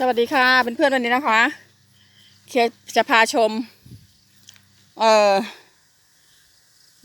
สวัสดีค่ะเเพื่อนๆวันนี้นะคะ เคจะพาชม เอ่อ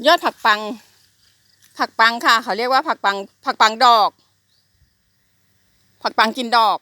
ยอดผักปัง ผักปังค่ะ เขาเรียกว่าผักปัง ผักปังดอก ผักปังกินดอก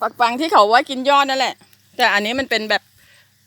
ผักปังที่เขาไว้กินยอดนั่นแหละ แต่อันนี้มันเป็นแบบ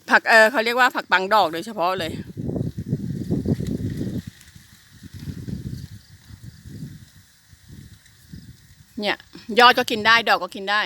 ผักเออเขาเรียกว่าผักปังดอกโดยเฉพาะเลย เนี่ย ยอดก็กินได้ ดอกก็กินได้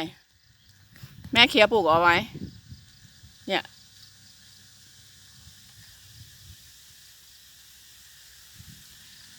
แม่เคียปลูกเอาไว้ เนี่ย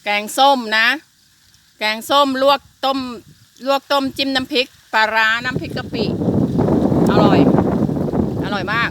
แกงส้มนะ แกงส้มลวกต้ม ลวกต้มจิ้มน้ำพริกปลาร้าน้ำพริกกะปิอร่อย อร่อยมาก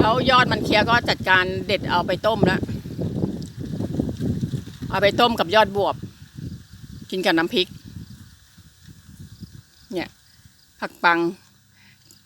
แล้วยอดมันเคี้ยก็จัดการเด็ดเอาไปต้มแล้วเอาไปต้มกับยอดบวบ กินกับน้ำพริก เนี่ย ผักปัง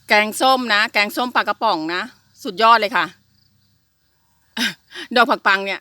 แกงส้มนะ แกงส้มปลากระป๋องนะ สุดยอดเลยค่ะ ดอกผักปังเนี่ย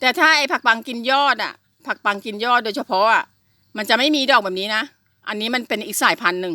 แต่ถ้าไอ้ผักปังกินยอดอะผักปังกินยอดโดยเฉพาะอะมันจะไม่มีดอกแบบนี้นะ อันนี้มันเป็นอีกสายพันธุ์หนึ่ง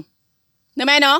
นะแม่เนาะ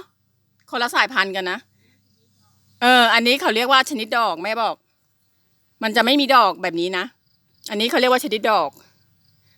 คนละสายพันธุ์กันนะ เออ อันนี้เขาเรียกว่าชนิดดอกแม่บอก มันจะไม่มีดอกแบบนี้นะ อันนี้เขาเรียกว่าชนิดดอก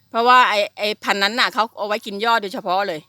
เพราะว่าไอ้ไอ้พันนั้นน่ะเขาเอาไว้กินยอดโดยเฉพาะเลย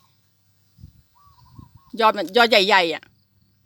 ยอดมันยอดใหญ่ๆอะ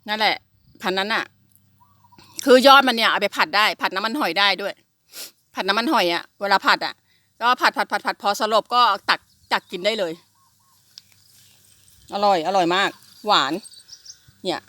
นั่นแหละ พันนั้นน่ะ คือยอดมันเนี่ยเอาไปผัดได้ ผัดน้ำมันหอยได้ด้วย ผัดน้ำมันหอยอะ เวลาผัดอะ ก็ผัดผัดผัดผัดพอสลบก็ตักตักกินได้เลย อร่อย อร่อยมาก หวาน เนี่ย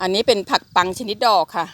อันนี้เป็นผักปังชนิดดอกค่ะ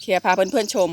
เคลียร์พาเพื่อนๆชม